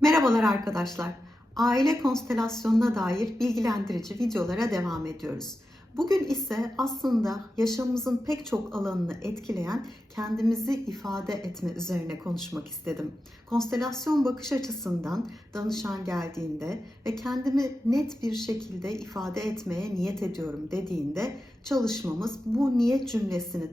Merhabalar arkadaşlar. Aile konstelasyonuna dair bilgilendirici videolara devam ediyoruz. Bugün ise aslında yaşamımızın pek çok alanını etkileyen kendimizi ifade etme üzerine konuşmak istedim. Konstelasyon bakış açısından danışan geldiğinde ve kendimi net bir şekilde ifade etmeye niyet ediyorum dediğinde çalışmamız bu niyet cümlesini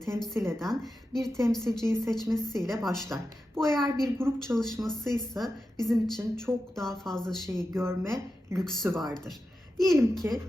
temsil eden bir temsilciyi seçmesiyle başlar. Bu eğer bir grup çalışmasıysa bizim için çok daha fazla şeyi görme lüksü vardır. Diyelim ki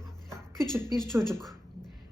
küçük bir çocuk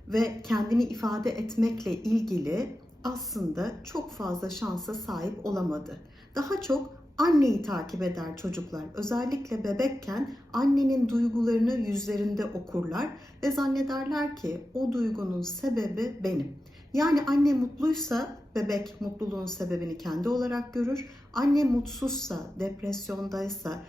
ve kendini ifade etmekle ilgili aslında çok fazla şansa sahip olamadı. Daha çok anneyi takip eder çocuklar. Özellikle bebekken annenin duygularını yüzlerinde okurlar ve zannederler ki o duygunun sebebi benim. Yani anne mutluysa bebek mutluluğun sebebini kendi olarak görür. Anne mutsuzsa, depresyondaysa,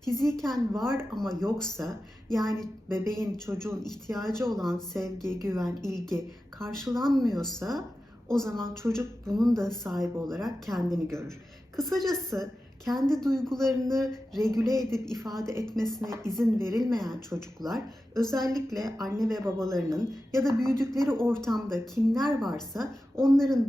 fiziken var ama yoksa yani bebeğin, çocuğun ihtiyacı olan sevgi, güven, ilgi karşılanmıyorsa o zaman çocuk bunun da sahibi olarak kendini görür. Kısacası kendi duygularını regüle edip ifade etmesine izin verilmeyen çocuklar özellikle anne ve babalarının ya da büyüdükleri ortamda kimler varsa onların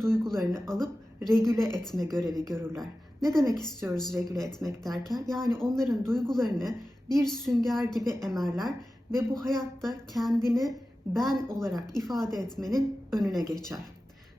duygularını alıp regüle etme görevi görürler. Ne demek istiyoruz regüle etmek derken? Yani onların duygularını bir sünger gibi emerler ve bu hayatta kendini ben olarak ifade etmenin önüne geçer.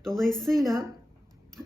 Dolayısıyla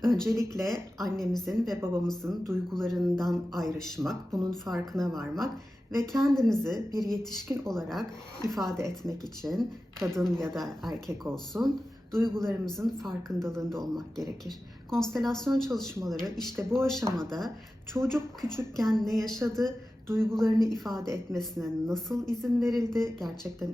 öncelikle annemizin ve babamızın duygularından ayrışmak, bunun farkına varmak ve kendimizi bir yetişkin olarak ifade etmek için kadın ya da erkek olsun duygularımızın farkındalığında olmak gerekir. Konstelasyon çalışmaları işte bu aşamada çocuk küçükken ne yaşadı, duygularını ifade etmesine nasıl izin verildi, gerçekten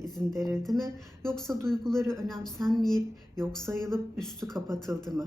izin verildi mi? Yoksa duyguları önemsenmeyip yok sayılıp üstü kapatıldı mı?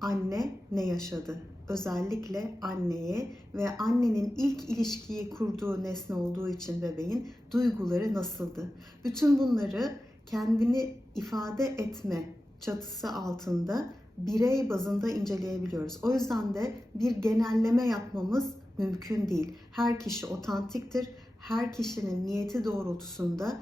Anne ne yaşadı? Özellikle anneye ve annenin ilk ilişkiyi kurduğu nesne olduğu için bebeğin duyguları nasıldı? Bütün bunları kendini ifade etme çatısı altında birey bazında inceleyebiliyoruz. O yüzden de bir genelleme yapmamız mümkün değil. Her kişi otantiktir. Her kişinin niyeti doğrultusunda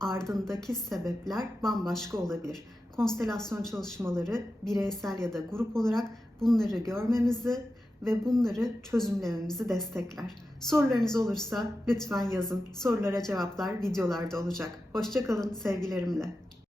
ardındaki sebepler bambaşka olabilir. Konstelasyon çalışmaları bireysel ya da grup olarak bunları görmemizi ve bunları çözümlememizi destekler. Sorularınız olursa lütfen yazın. Sorulara cevaplar videolarda olacak. Hoşçakalın sevgilerimle.